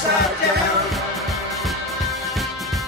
upside down.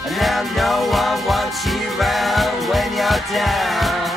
And now no one wants you round when you're down.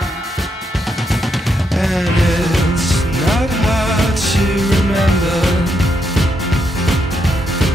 And it's not hard to remember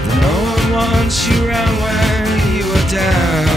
that no one wants you round when you are down.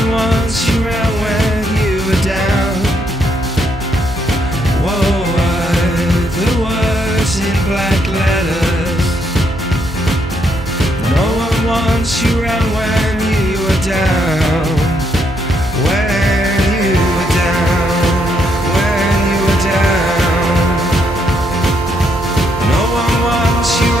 情。